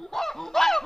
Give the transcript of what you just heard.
Oh,